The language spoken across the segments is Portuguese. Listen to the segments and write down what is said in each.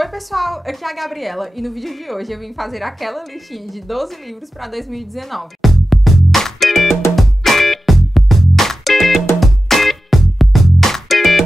Oi pessoal, aqui é a Gabriela e no vídeo de hoje eu vim fazer aquela listinha de 12 livros para 2019.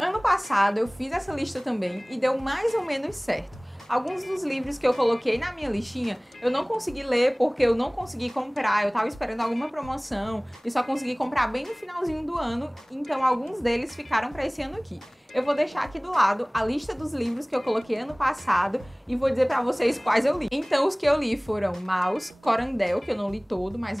Ano passado eu fiz essa lista também e deu mais ou menos certo. Alguns dos livros que eu coloquei na minha listinha eu não consegui ler porque eu não consegui comprar, eu tava esperando alguma promoção e só consegui comprar bem no finalzinho do ano, então alguns deles ficaram para esse ano aqui. Eu vou deixar aqui do lado a lista dos livros que eu coloquei ano passado e vou dizer para vocês quais eu li. Então, os que eu li foram Maus, Corandel, que eu não li todo, mas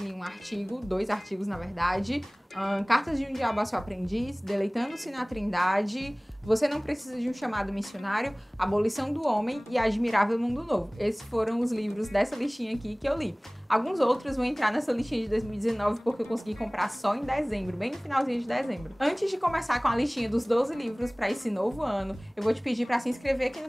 li um artigo, dois artigos na verdade, um, Cartas de um Diabo a Seu Aprendiz, Deleitando-se na Trindade, Você Não Precisa de um Chamado Missionário, Abolição do Homem e Admirável Mundo Novo. Esses foram os livros dessa listinha aqui que eu li. Alguns outros vão entrar nessa listinha de 2019 porque eu consegui comprar só em dezembro, bem no finalzinho de dezembro. Antes de começar com a listinha dos 12 livros para esse novo ano, eu vou te pedir para se inscrever aqui no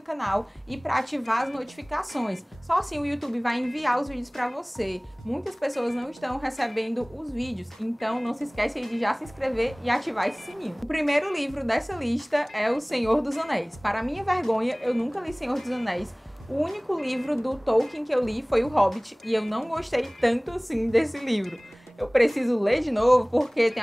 canal e para ativar as notificações. Só assim o YouTube vai enviar os vídeos para você. Muitas pessoas não estão recebendo os vídeos, então não se esquece aí de já se inscrever e ativar esse sininho. O primeiro livro dessa lista é O Senhor dos Anéis. Para minha vergonha, eu nunca li Senhor dos Anéis, o único livro do Tolkien que eu li foi O Hobbit e eu não gostei tanto assim desse livro. Eu preciso ler de novo porque tem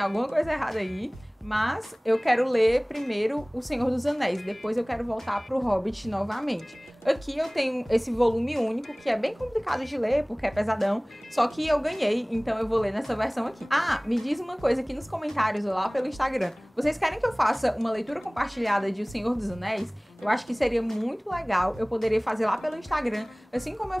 alguma coisa errada aí, mas eu quero ler primeiro O Senhor dos Anéis, depois eu quero voltar para o Hobbit novamente. Aqui eu tenho esse volume único, que é bem complicado de ler, porque é pesadão, só que eu ganhei, então eu vou ler nessa versão aqui. Ah, me diz uma coisa aqui nos comentários ou lá pelo Instagram. Vocês querem que eu faça uma leitura compartilhada de O Senhor dos Anéis? Eu acho que seria muito legal, eu poderia fazer lá pelo Instagram, assim como eu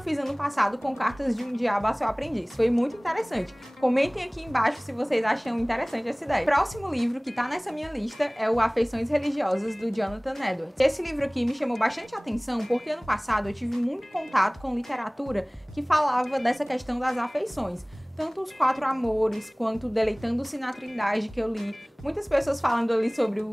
fiz ano passado com Cartas de um Diabo a Seu Aprendiz. Foi muito interessante. Comentem aqui embaixo se vocês acham interessante essa ideia. Próximo livro que tá nessa minha lista é o Afeições Religiosas, do Jonathan Edwards. Esse livro aqui me chamou bastante atenção porque ano passado eu tive muito contato com literatura que falava dessa questão das afeições tanto os quatro amores quanto deleitando-se na trindade que eu li. Muitas pessoas falando ali sobre o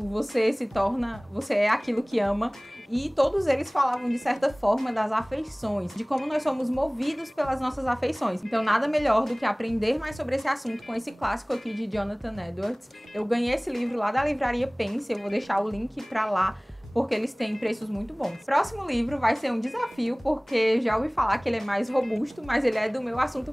você se torna, você é aquilo que ama. E todos eles falavam de certa forma das afeições, de como nós somos movidos pelas nossas afeições. Então, nada melhor do que aprender mais sobre esse assunto com esse clássico aqui de Jonathan Edwards. Eu ganhei esse livro lá da livraria Pense, eu vou deixar o link para lá porque eles têm preços muito bons. Próximo livro vai ser um desafio, porque já ouvi falar que ele é mais robusto, mas ele é do meu assunto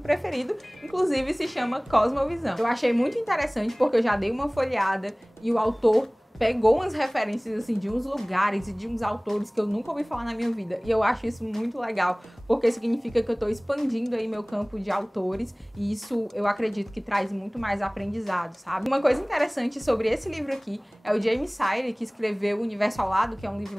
preferido, inclusive se chama Cosmovisão. Eu achei muito interessante porque eu já dei uma folheada e o autor pegou umas referências assim de uns lugares e de uns autores que eu nunca ouvi falar na minha vida. E eu acho isso muito legal, porque significa que eu estou expandindo aí meu campo de autores e isso eu acredito que traz muito mais aprendizado, sabe? Uma coisa interessante sobre esse livro aqui é o James Sire, que escreveu O Universo ao Lado, que é um livro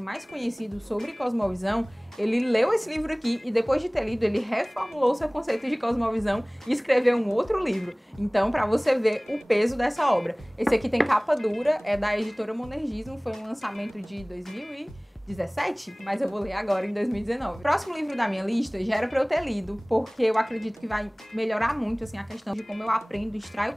mais conhecido sobre cosmovisão. Ele leu esse livro aqui e depois de ter lido, ele reformulou seu conceito de cosmovisão e escreveu um outro livro. Então, para você ver o peso dessa obra. Esse aqui tem capa dura, é da editora editora Monergismo, foi um lançamento de 2017, mas eu vou ler agora em 2019. próximo livro da minha lista já era para eu ter lido, porque eu acredito que vai melhorar muito assim a questão de como eu aprendo, extraio o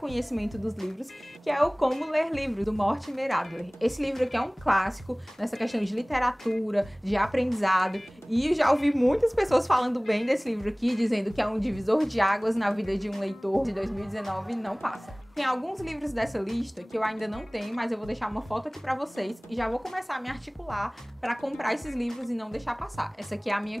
conhecimento dos livros, que é o Como Ler Livros do Mortimer Adler. Esse livro aqui é um clássico nessa questão de literatura, de aprendizado, e já ouvi muitas pessoas falando bem desse livro aqui, dizendo que é um divisor de águas na vida de um leitor de 2019 não passa. Tem alguns livros dessa lista que eu ainda não tenho, mas eu vou deixar uma foto aqui para vocês e já vou começar a me articular para comprar esses livros e não deixar passar. Essa aqui é a minha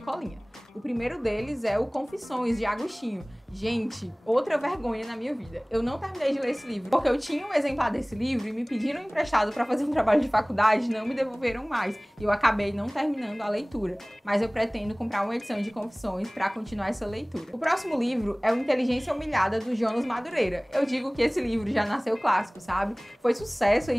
colinha. O primeiro deles é o Confissões de Agostinho. Gente, outra vergonha na minha vida. Eu não terminei de ler esse livro porque eu tinha um exemplar desse livro e me pediram emprestado para fazer um trabalho de faculdade, não me devolveram mais e eu acabei não terminando a leitura. Mas eu pretendo comprar uma edição de Confissões para continuar essa leitura. O próximo livro é o Inteligência Humilhada do Jonas Madureira. Eu digo que esse livro já nasceu clássico, sabe? Foi sucesso aí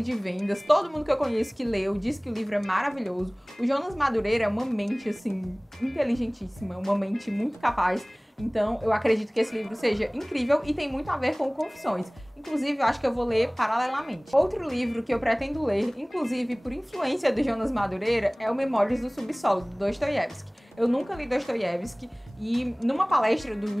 de vendas. Todo mundo que eu conheço que leu diz que o livro é maravilhoso. O Jonas Madureira é uma mente assim inteligentíssima, uma mente muito capaz então, eu acredito que esse livro seja incrível e tem muito a ver com Confissões. Inclusive, eu acho que eu vou ler paralelamente. Outro livro que eu pretendo ler, inclusive por influência do Jonas Madureira, é o Memórias do Subsolo, do Dostoiévski. Eu nunca li Dostoiévski e numa palestra do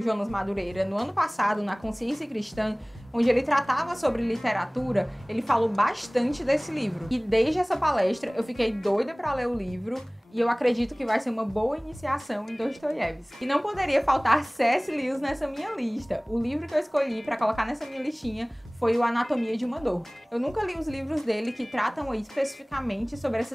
Jonas Madureira no ano passado, na Consciência Cristã, onde ele tratava sobre literatura, ele falou bastante desse livro. E desde essa palestra eu fiquei doida para ler o livro e eu acredito que vai ser uma boa iniciação em Dostoiévski. E não poderia faltar C.S. Lewis nessa minha lista. O livro que eu escolhi para colocar nessa minha listinha foi o Anatomia de uma Dor. Eu nunca li os livros dele que tratam especificamente sobre essa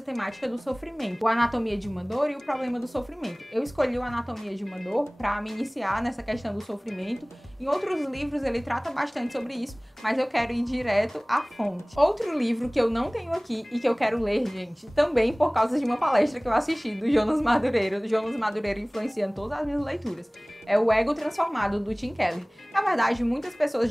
temática do sofrimento, o Anatomia de uma Dor e o problema do sofrimento. Eu escolhi o Anatomia de uma Dor para me iniciar nessa questão do sofrimento. Em outros livros ele trata bastante sobre isso, mas eu quero ir direto à fonte. Outro livro que eu não tenho aqui e que eu quero ler, gente, também por causa de uma palestra que eu assisti do Jonas Madureira, do Jonas Madureira influenciando todas as minhas leituras, é o Ego Transformado do Tim Keller. Na verdade, muitas pessoas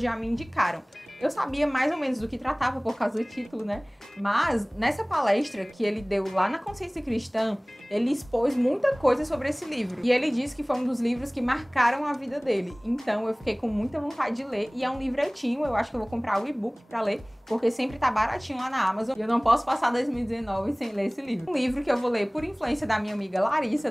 já me indicaram. Eu sabia mais ou menos do que tratava por causa do título, né? Mas nessa palestra que ele deu lá na Consciência Cristã, ele expôs muita coisa sobre esse livro. E ele disse que foi um dos livros que marcaram a vida dele. Então eu fiquei com muita vontade de ler. E é um livretinho, eu acho que eu vou comprar o e-book para ler, porque sempre tá baratinho lá na Amazon. E eu não posso passar 2019 sem ler esse livro. Um livro que eu vou ler por influência da minha amiga Larissa,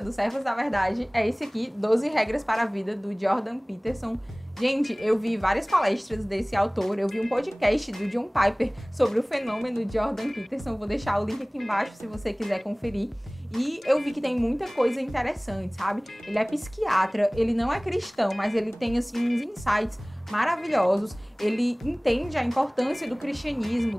do Servos da Verdade, é esse aqui, 12 Regras para a Vida, do Jordan Peterson. Gente, eu vi várias palestras desse autor, eu vi um podcast do John Piper sobre o fenômeno de Jordan Peterson. Vou deixar o link aqui embaixo se você quiser conferir. E eu vi que tem muita coisa interessante, sabe? Ele é psiquiatra, ele não é cristão, mas ele tem assim uns insights maravilhosos. Ele entende a importância do cristianismo,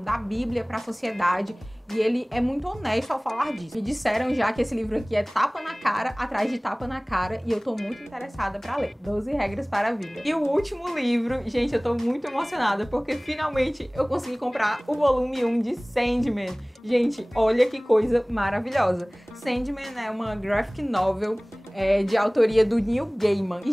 da Bíblia para a sociedade e ele é muito honesto ao falar disso. Me disseram já que esse livro aqui é tapa na cara, atrás de tapa na cara, e eu tô muito interessada para ler. 12 regras para a vida. E o último livro, gente, eu tô muito emocionada porque finalmente eu consegui comprar o volume 1 de Sandman. Gente, olha que coisa maravilhosa. Sandman é uma graphic novel é, de autoria do Neil Gaiman. E,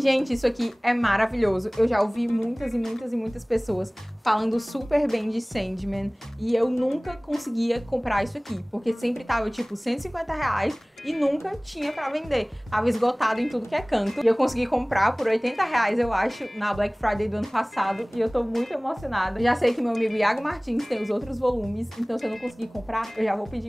gente, isso aqui é maravilhoso. Eu já ouvi muitas e muitas e muitas pessoas falando super bem de Sandman e eu nunca conseguia comprar isso aqui, porque sempre tava tipo 150 reais e nunca tinha para vender. Tava esgotado em tudo que é canto. E eu consegui comprar por 80 reais, eu acho, na Black Friday do ano passado. E eu tô muito emocionada. Já sei que meu amigo Iago Martins tem os outros volumes, então se eu não conseguir comprar, eu já vou pedir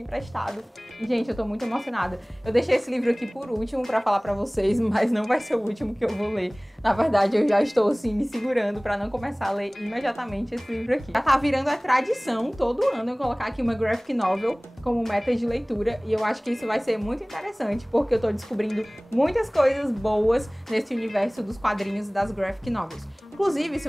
emprestado. E, gente, eu tô muito emocionada. Eu deixei esse livro aqui por último para falar para vocês, mas não vai ser o último que eu vou ler. Na verdade, eu já estou assim me segurando para não começar a ler imediatamente esse livro aqui. Já tá virando a tradição todo ano eu colocar aqui uma graphic novel como meta de leitura e eu acho que isso vai ser muito interessante porque eu tô descobrindo muitas coisas boas nesse universo dos quadrinhos e das graphic novels. Inclusive, se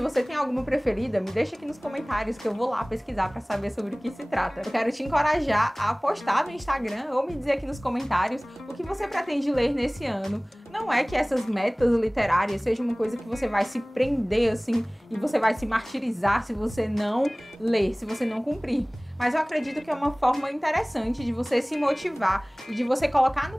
você tem alguma preferida, me deixa aqui nos comentários que eu vou lá pesquisar para saber sobre o que se trata. Eu quero te encorajar a postar no Instagram ou me dizer aqui nos comentários o que você pretende ler nesse ano. Não é que essas metas literárias sejam uma coisa que você vai se prender assim e você vai se martirizar se você não ler, se você não cumprir. Mas eu acredito que é uma forma interessante de você se motivar e de você colocar no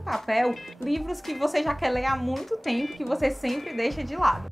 papel livros que você já quer ler há muito tempo, que você sempre deixa de lado.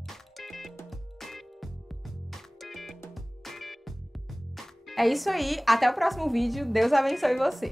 É isso aí, até o próximo vídeo. Deus abençoe você.